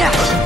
Yeah!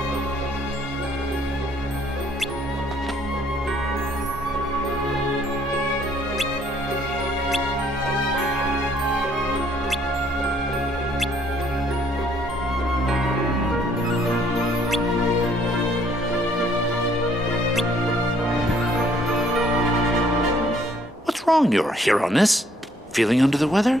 Wrong, your hero-ness? Feeling under the weather?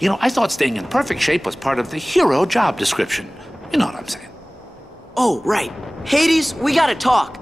You know, I thought staying in perfect shape was part of the hero job description. You know what I'm saying. Oh, right. Hades, we gotta talk.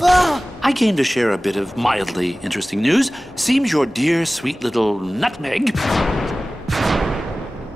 Ah! I came to share a bit of mildly interesting news. Seems your dear, sweet little nutmeg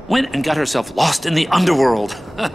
went and got herself lost in the underworld.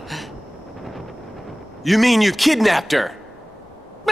you mean you kidnapped her?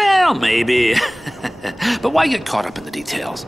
Well, maybe. but why get caught up in the details?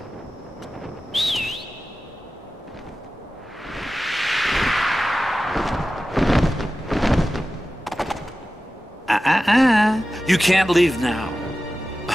Uh-uh-uh. You can't leave now.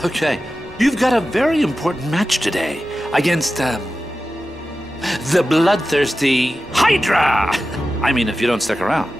Okay, you've got a very important match today against, um, the bloodthirsty Hydra! I mean, if you don't stick around,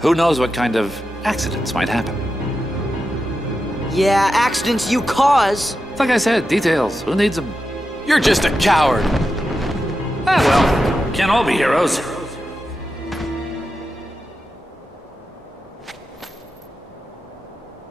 who knows what kind of accidents might happen. Yeah, accidents you cause. Like I said, details. Who needs them? You're just a coward. Ah, well, can't all be heroes.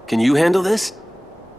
Can you handle this?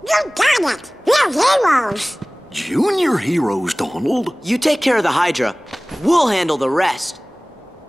You got it! We're heroes! Junior heroes, Donald. You take care of the Hydra. We'll handle the rest.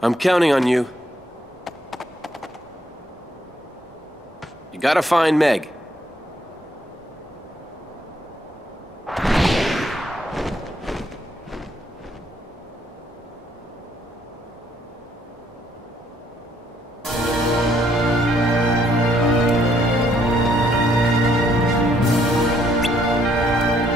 I'm counting on you. You gotta find Meg.